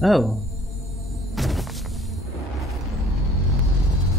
Oh.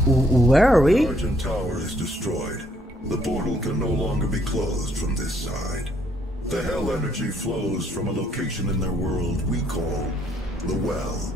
Where are we? Argent Tower is destroyed. The portal can no longer be closed from this side. The hell energy flows from a location in their world we call the Well.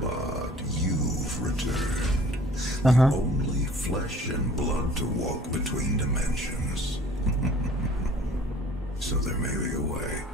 But you've returned. Uh-huh. Only flesh and blood to walk between dimensions. so there may be a way.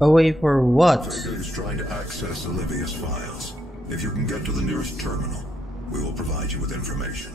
Away for what? Is trying to access Olivia's files. If you can get to the nearest terminal, we will provide you with information.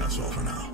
That's all for now.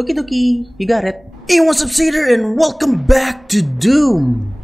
Okie dokie, you got it. Hey, what's up, Cedar, and welcome back to Doom.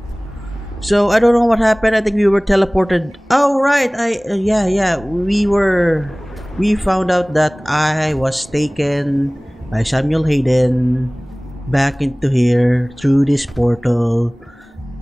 So I don't know what happened. I think we were teleported. Oh right, I uh, yeah yeah we were. We found out that I was taken by Samuel Hayden back into here through this portal.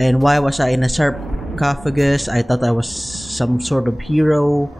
And why was I in a sarcophagus? I thought I was some sort of hero.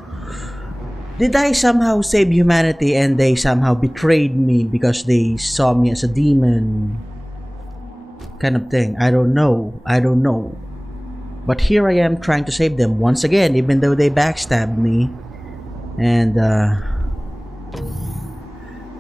Did I somehow save humanity and they somehow betrayed me because they saw me as a demon? Kind of thing. I don't know. I don't know. But here I am trying to save them once again, even though they backstabbed me. And, uh.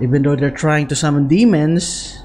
Even though they're trying to summon demons.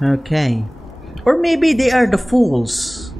Okay. Or maybe they are the fools.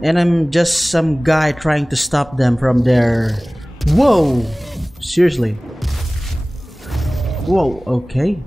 And I'm just some guy trying to stop them from their... Whoa! Seriously. Whoa, okay.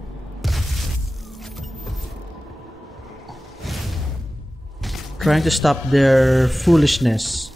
Trying to stop their foolishness.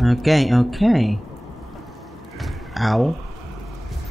Okay, okay. Ow.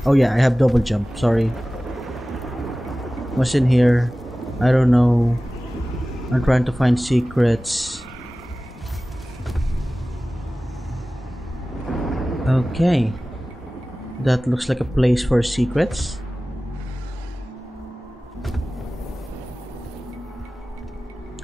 Oh yeah, I have double jump, sorry. What's in here? I don't know. I'm trying to find secrets. Okay. That looks like a place for secrets.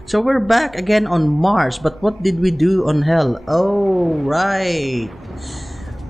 So we're back again on Mars, but what did we do on Hell? Oh, right.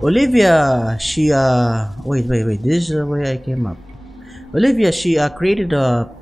Olivia, she, uh, wait, wait, wait, this is the way I came up. Olivia, she, uh, created a,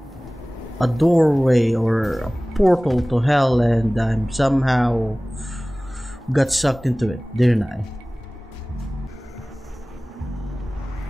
a doorway or a portal to Hell and I'm somehow got sucked into it, didn't I?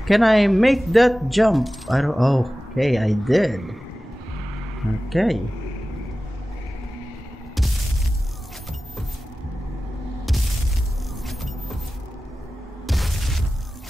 Can I make that jump? I don't, oh, okay, I did. Okay.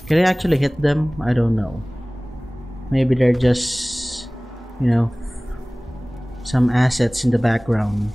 Can I actually hit them? I don't know. Maybe they're just, you know, some assets in the background.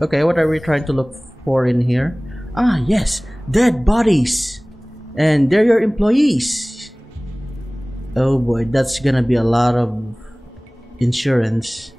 Okay, what are we trying to look for in here? Ah, yes, dead bodies! And they're your employees! Oh boy, that's gonna be a lot of insurance.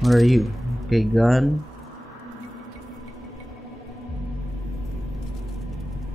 What are you? Okay, gun.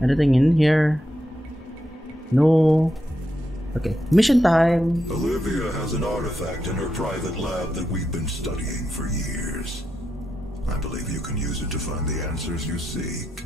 Anything in here? No. Okay, mission time. Olivia has an artifact in her private lab that we've been studying for years. I believe you can use it to find the answers you seek.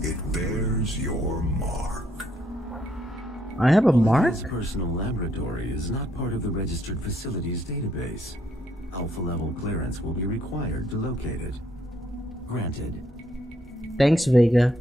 It bears your mark. I have a mark? This personal laboratory is not part of the registered facilities database. Alpha level clearance will be required to locate it. Granted. Thanks, Vega.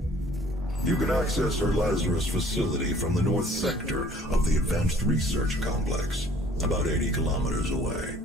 You can access her Lazarus facility from the north sector of the Advanced Research Complex, about 80 kilometers away.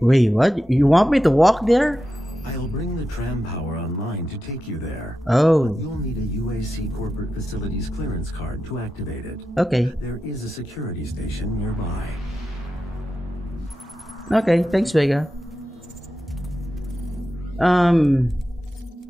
Wait, what? You want me to walk there? I'll bring the tram power online to take you there. Oh, You'll need a UAC corporate facilities clearance card to activate it. okay. There is a security station nearby. Okay, thanks, Vega. Um,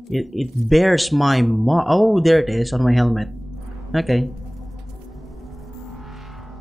it, it bears my mark. Oh, there it is on my helmet. Okay.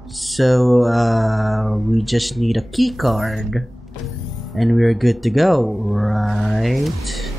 So, uh, we just need a key card. And we're good to go, right?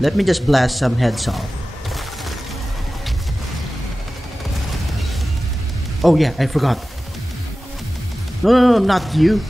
Let me just blast some heads off. Oh yeah, I forgot. No, no, no, not you.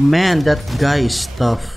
Man, that guy is tough.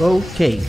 Okay.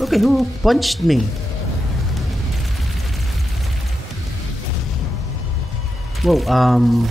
Okay, who punched me? Whoa, um...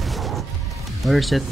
Where is it?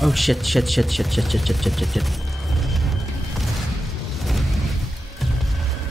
Oh shit, shit, shit, shit, shit, shit, shit, shit, shit, shit.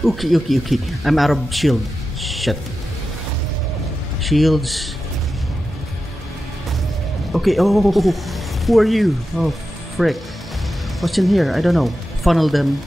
Okay, okay, okay. I'm out of shield. Shit. Shields. Okay, oh, who are you? Oh, frick. What's in here? I don't know. Funnel them.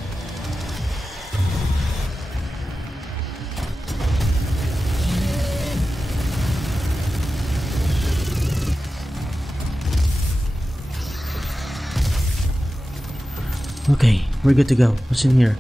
Okay, we're good to go. What's in here?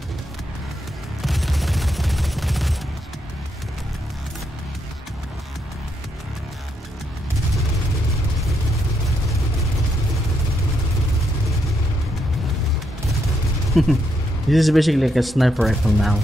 this is basically like a sniper rifle now.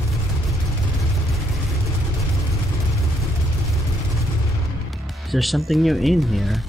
Is there something new in here?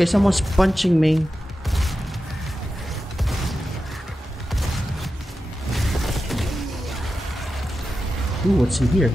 Okay, someone's punching me. Ooh, what's in here?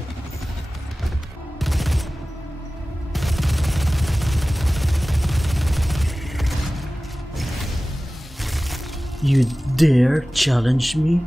You dare challenge me?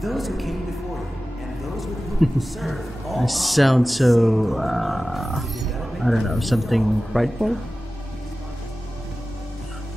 Those who came before you and those with whom you serve all I sound so, uh, I don't know, something prideful?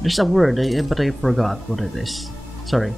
There's a word, eh, eh, but I forgot what it is. Sorry.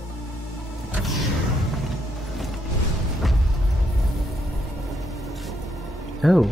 Oh.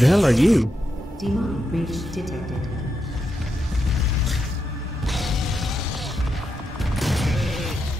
The hell are you? Demon breach detected.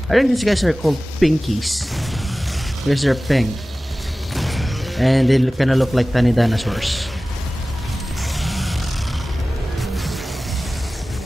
I think these guys are called pinkies. Because they're pink. And they kind of look like tiny dinosaurs.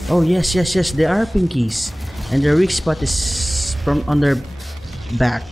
Oh yes, yes, yes, they are pinkies. And their weak spot is from on their back.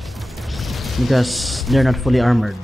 Because they're not fully armored.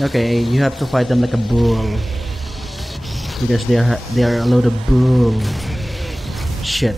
Okay, you have to fight them like a bull. Because they are they are a load of bull. Shit.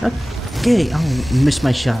Okay, I oh, missed my shot.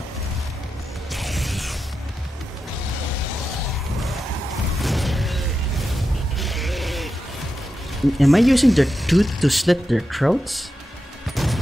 Am I using their tooth to slit their throats?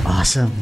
Awesome.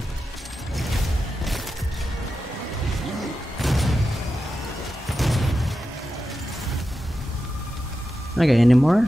Okay, any more?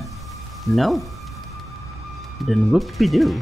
No? Then whoop-de-doo.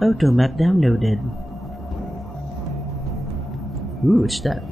Auto map downloaded. Ooh, what's that?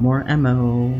More ammo.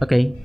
Okay.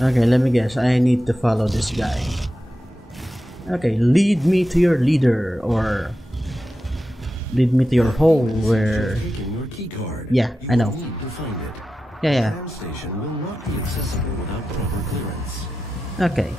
Okay, let me guess. I need to follow this guy. Okay, lead me to your leader, or lead me to your hole where... your key card. Yeah, I know. need to find it. Yeah, yeah. The station will not be accessible without proper clearance. Okay.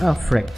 Oh, frick.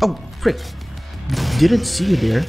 Oh, frick. Didn't see you there.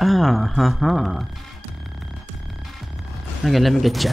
Ah, ha ha. Okay, let me get you.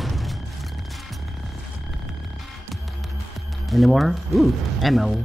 Any more? Ooh, ammo.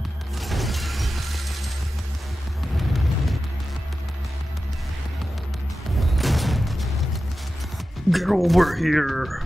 Get over here.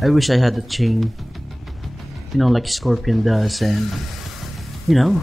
I wish I had a chain. You know, like Scorpion does, and you know,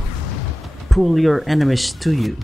pull your enemies to you.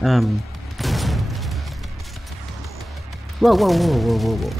Um. Whoa, whoa, whoa, whoa, whoa, whoa.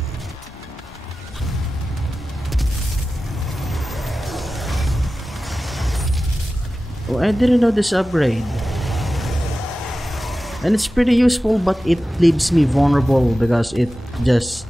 Oh, I didn't know this upgrade. And it's pretty useful, but it leaves me vulnerable because it just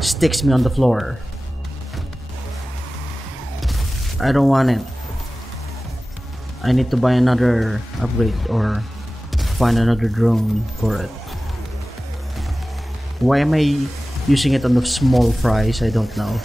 sticks me on the floor. I don't want it. I need to buy another upgrade or find another drone for it. Why am I using it on the small fries? I don't know.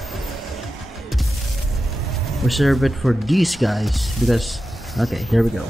Reserve it for these guys because okay, here we go.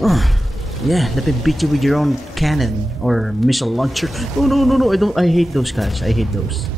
Oh, yeah, let me beat you with your own cannon or missile launcher. Oh no no no! I don't. I hate those guys. I hate those.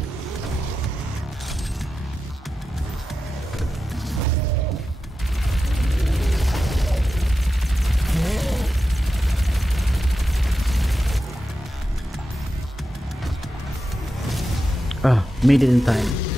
Ah, made it in time.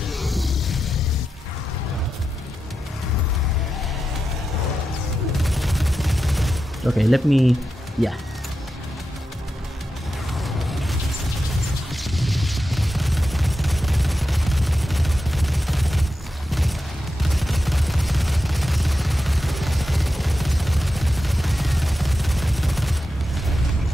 Okay, let me... Yeah.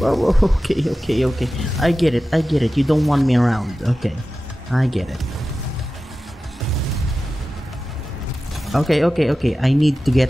Whoa, whoa, okay, okay, okay. I get it, I get it. You don't want me around. Okay, I get it. Okay, okay, okay. I need to get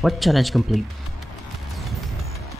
what challenge complete?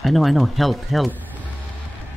I know, I know. Health, health.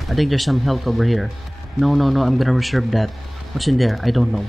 I think there's some health over here. No, no, no. I'm gonna reserve that. What's in there? I don't know.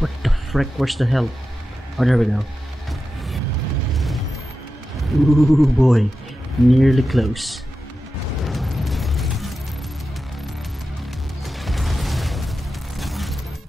What the frick? Where's the health? Oh, there we go. Ooh boy, nearly close.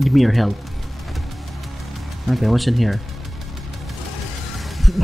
Give me your health. Okay, what's in here?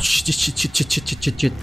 Shit, shit, shit, shit, shit, shit, shit, shit.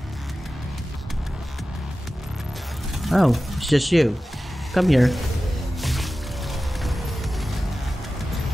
Oh, it's just you. Come here.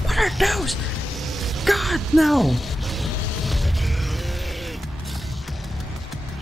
What are those? God, no!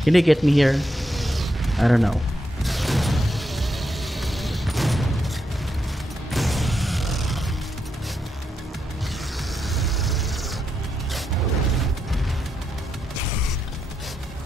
Can they get me here? I don't know.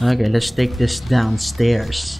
Okay, let's take this downstairs.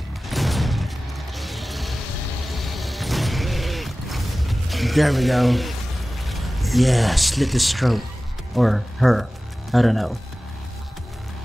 There we go. Yeah, slit his throat. Or her. I don't know.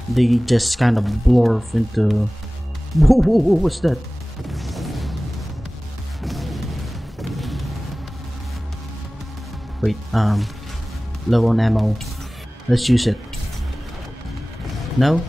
They just kind of blurf into... Whoa, whoa, what's that? Wait, um... Low on ammo. Let's use it. No?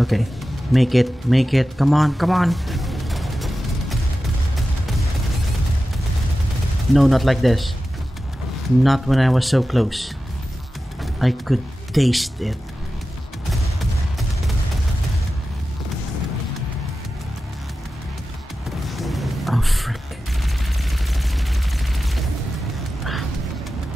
Okay. Make it, make it. Come on, come on. No, not like this. Not when I was so close. I could taste it.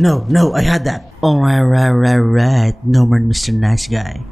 No, no, I had that. Alright, right, right, right. No more Mr. Nice Guy.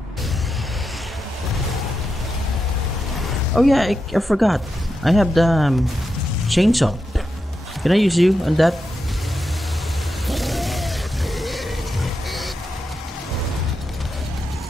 Oh yeah, I, I forgot. I have the um, chainsaw. Can I use you on that?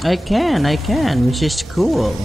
I can, I can, which is cool.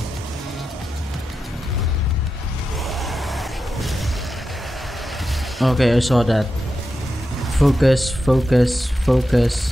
Okay, I saw that. Focus, focus, focus.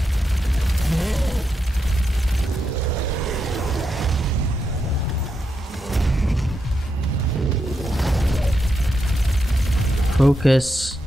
Focus.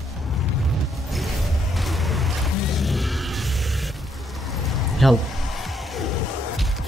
Help.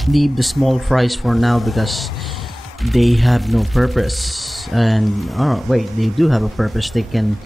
Leave the small fries for now because they have no purpose. And oh wait, they do have a purpose. They can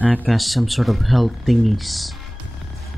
as some sort of health thingies.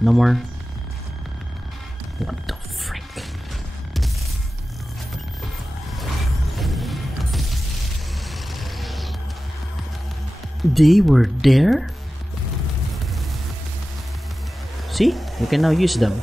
No more. What the frick? They were there? See? We can now use them.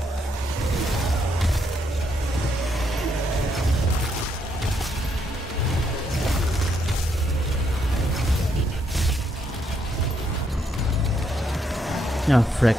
Oh, frick.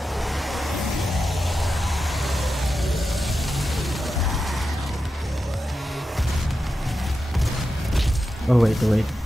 Oh, wait, oh, wait.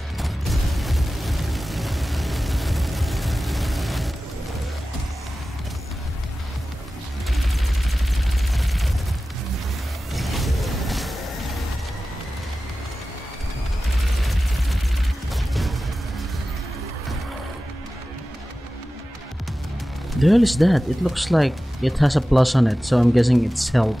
The hell is that? It looks like it has a plus on it, so I'm guessing it's health.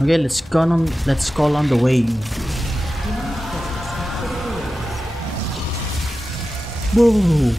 Okay, let's go on. Let's call on the wave. Whoa!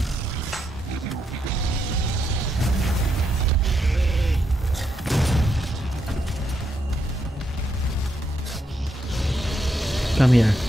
Come here.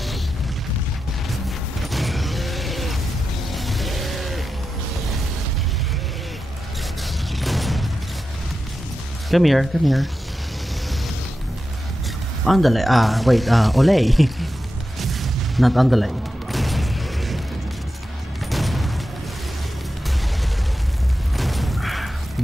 Come here, come here. Andale. Ah, wait. Ah, Olay. Not Andale.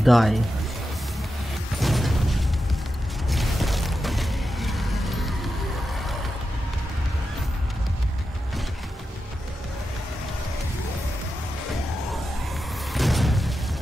Die.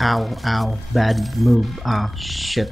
Ow, ow. Bad move. Ah, shit.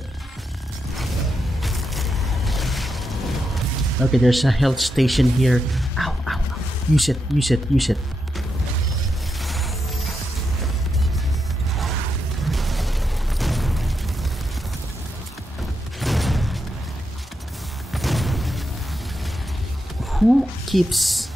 Okay, there's a health station here. Ow, ow, ow. Use it, use it, use it. Who keeps...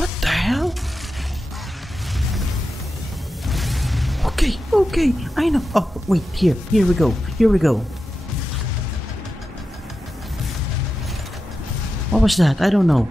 What the hell? Okay, okay, I know. Oh, wait, here, here we go, here we go. What was that? I don't know.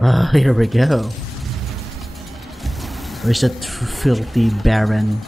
Ah, here we go. Where's that filthy Baron?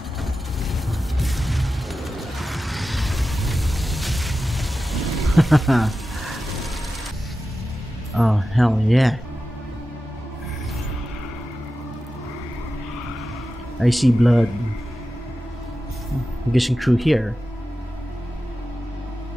oh, hell yeah. I see blood. I'm guessing through here.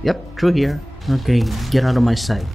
Yep, through here. Okay, get out of my sight.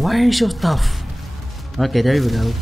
Why are you so tough? Okay, there we go.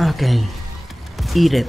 Okay. Eat it.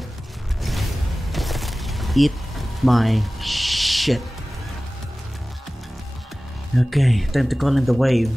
Eat my shit. Okay, time to call in the wave.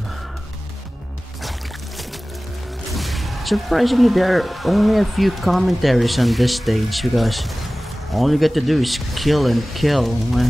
Surprisingly, there are only a few commentaries on this stage because all you get to do is kill and kill uh,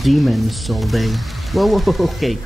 demons all day. Whoa, whoa, okay.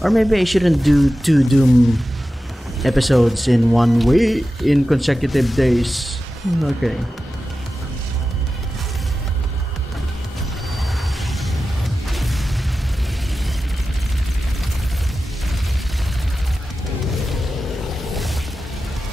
Or maybe I shouldn't do two Doom episodes in one way in consecutive days. Okay.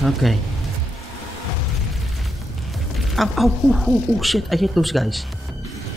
Okay. Ow, ow, ooh, ooh, ooh, shit, I hate those guys.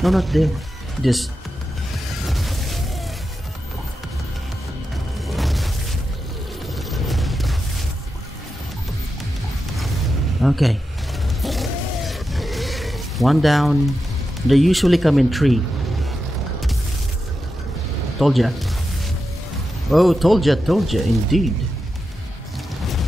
No, not there. Just. Okay. One down. They usually come in three. Told ya. Oh, told ya, told ya, indeed.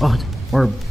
Oh, orb.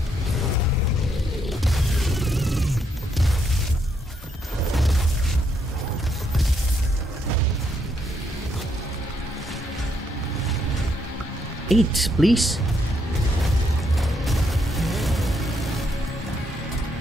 Eight, please.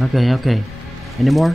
Okay, okay. Any more?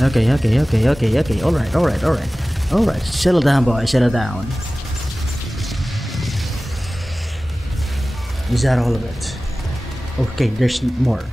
Okay, okay, okay, okay, okay. Alright, alright, alright. Alright, settle down, boy, settle down. Is that all of it? Okay, there's more.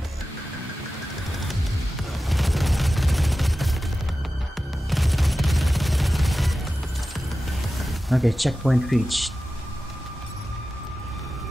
Okay, checkpoint reached.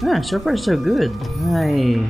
Ah, so far so good. I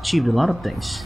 achieved a lot of things.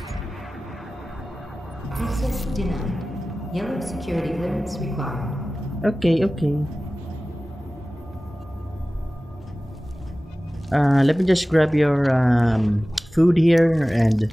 Access denied. Yellow security clearance required. Okay, okay. Uh, let me just grab your um, food here and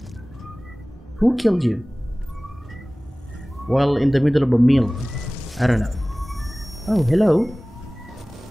who killed you? While in the middle of a meal. I don't know. Oh, hello.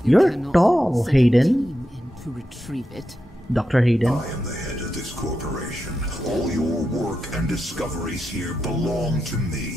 You're cannot tall, Hayden. to retrieve it. Dr. Hayden. I am the head of this corporation. All your work and discoveries here belong to me.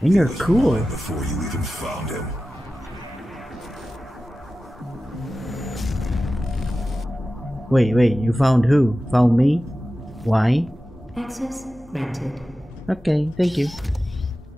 And you're cool. Before you even found him. Wait, wait, you found who? Found me? Why? Access granted. Okay, thank you.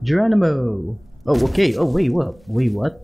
Geronimo. Oh, okay. Oh, wait, what? Wait, what?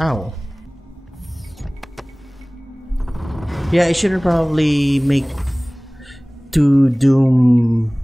Ow. Yeah, I shouldn't probably make two Doom.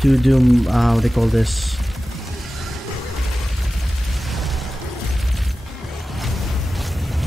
Two Doom. Uh, what they call this?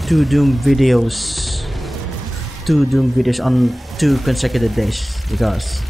Two Doom videos. Two Doom videos on two consecutive days because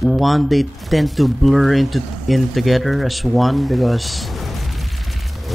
one they tend to blur into in together as one because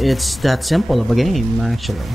it's that simple of a game actually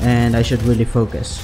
and I should really focus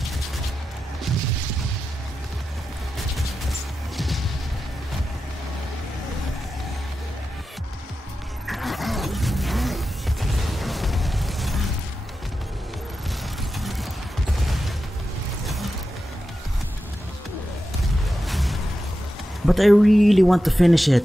but I really want to finish it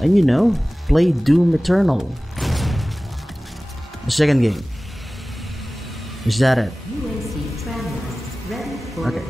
and you know play Doom Eternal the second game is that it UAC tramline ready for Okay.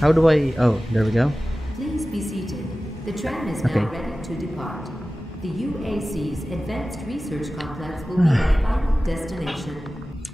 how do I oh there we go Please be seated. The tram is Okay. now ready to depart. The UAC's Advanced Research Complex will be our final destination.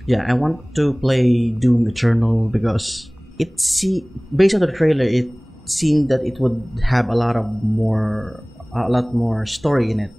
Yeah, I want to play Doom Eternal because it see based on the trailer, it seemed that it would have a lot of more, a lot more story in it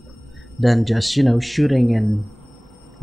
than just you know shooting and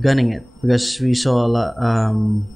gunning it. Because we saw a lot. Um,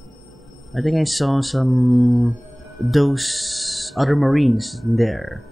I think I saw some those other Marines in there,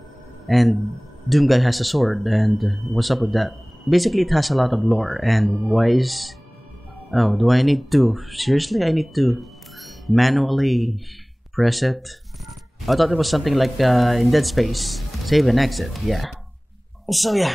and Doom guy has a sword. And what's up with that? Basically, it has a lot of lore. And why is Oh, do I need to? Seriously, I need to manually press it? I thought it was something like uh, in Dead Space. Save and exit, yeah. So yeah,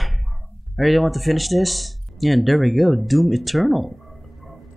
I really want to finish this. Yeah, and there we go, Doom Eternal.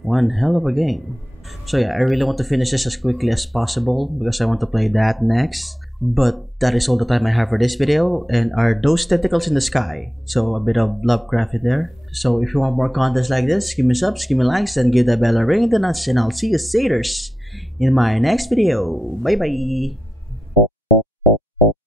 One hell of a game. So yeah, I really want to finish this as quickly as possible because I want to play that next. But that is all the time I have for this video. And are those tentacles in the sky? So a bit of Lovecraft in there. So if you want more contents like this, give me subs, give me likes, and give that bell a ring in the nuts, and I'll see you saters in my next video. Bye bye.